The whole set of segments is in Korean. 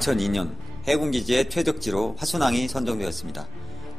2002년 해군기지의 최적지로 화순항이 선정되었습니다.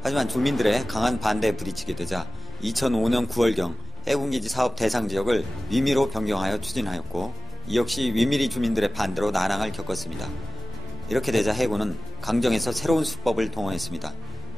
하지만 주민들의 강한 반대에 부딪히게 되자 2005년 9월경 해군기지 사업 대상 지역을 위미로 변경하여 추진하였고 이 역시 위미리 주민들의 반대로 난항을 겪었습니다. 이렇게 되자 해군은 강정에서 새로운 수법을 동원했습니다.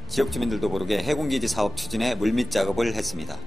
지역 주민들도 모르게 해군기지 사업 추진에 물밑 작업을 했습니다.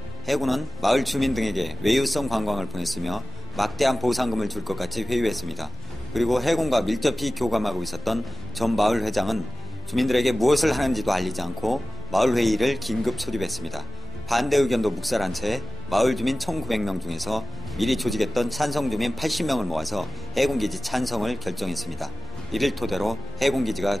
해군은 마을 주민 등에게 외유성 관광을 보냈으며 막대한 보상금을 줄 것 같이 회유했습니다. 그리고 해군과 밀접히 교감하고 있었던 전 마을 회장은 주민들에게 무엇을 하는지도 알리지 않고 마을 회의를 긴급 소집했습니다. 반대 의견도 묵살한 채 마을 주민 1900명 중에서 미리 조직했던 찬성 주민 80명을 모아서 해군기지 찬성을 결정했습니다. 이를 토대로 해군기지가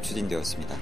추진되었습니다.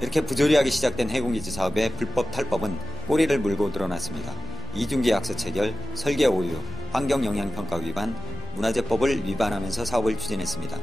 이렇게 부조리하게 시작된 해군기지 사업의 불법 탈법은 꼬리를 물고 드러났습니다. 이중계 약서 체결, 설계 오류, 환경영향평가 위반, 문화재법을 위반하면서 사업을 추진했습니다.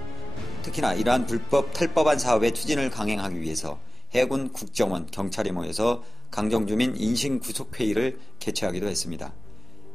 특히나 이러한 불법 탈법한 사업의 추진을 강행하기 위해서 해군 국정원, 경찰이 모여서 강정주민 인신구속회의를 개최하기도 했습니다.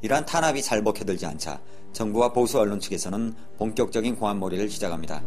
이러한 탄압이 잘 먹혀들지 않자 정부와 보수 언론 측에서는 본격적인 공안몰이를 시작합니다.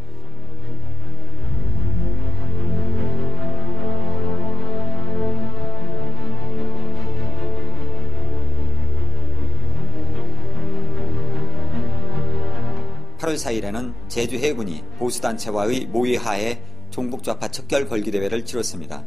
8월 4일에는 제주 해군이 보수단체와의 모의하에 종북좌파 척결 걸기대회를 치렀습니다.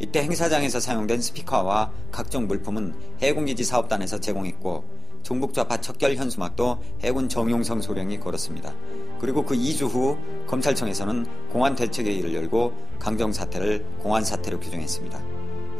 이때 행사장에서 사용된 스피커와 각종 물품은 해군기지 사업단에서 제공했고 종북좌파 척결 현수막도 해군 정용성 소령이 걸었습니다. 그리고 그 2주 후 검찰청에서는 공안 대책회의를 열고 강정 사태를 공안 사태로 규정했습니다.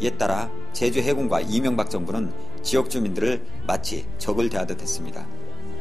이에 따라 제주 해군과 이명박 정부는 지역 주민들을 마치 적을 대하듯 했습니다.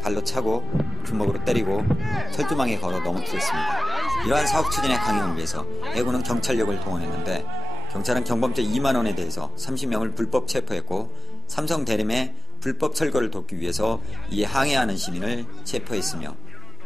발로 차고 주먹으로 때리고 철조망에 걸어 넘어뜨렸습니다. 이러한 사업 추진의 강행을 위해서 해군은 경찰력을 동원했는데 경찰은 경범죄 2만 원에 대해서 30명을 불법 체포했고 삼성 대림의 불법 철거를 돕기 위해서 이에 항의하는 시민을 체포했으며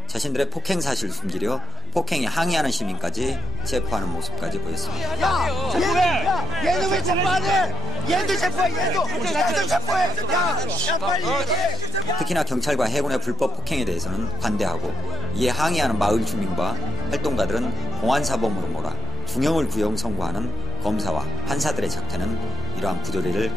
자신들의 폭행 사실을 숨기려 폭행에 항의하는 시민까지 체포하는 모습까지 보였습니다. 야, 야, 얘는 왜 체포 안 해? 얘도 체포해, 얘도, 얘도 체포해. 야, 야 빨리 얘기해. 특히나 경찰과 해군의 불법 폭행에 대해서는 반대하고 이에 항의하는 마을 주민과 활동가들은 공안사범으로 몰아 중형을 구형 선고하는 검사와 판사들의 작태는 이러한 부조리를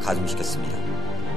가중시켰습니다.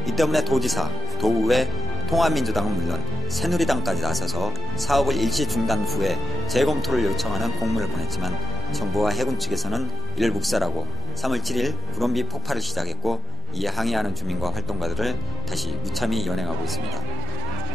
이 때문에 도지사, 도의회, 통합민주당은 물론 새누리당까지 나서서 사업을 일시 중단 후에 재검토를 요청하는 공문을 보냈지만 정부와 해군 측에서는 이를 묵살하고 3월 7일 불온비 폭발을 시작했고 이에 항의하는 주민과 활동가들을 다시 무참히 연행하고 있습니다.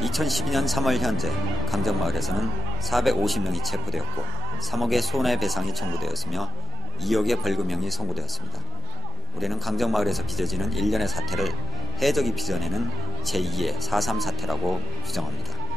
2012년 3월 현재 강정마을에서는 450명이 체포되었고 3억의 손해배상이 청구되었으며 2억의 벌금형이 선고되었습니다. 우리는 강정마을에서 빚어지는 일련의 사태를 해적이 빚어내는 제2의 4.3 사태라고 규정합니다.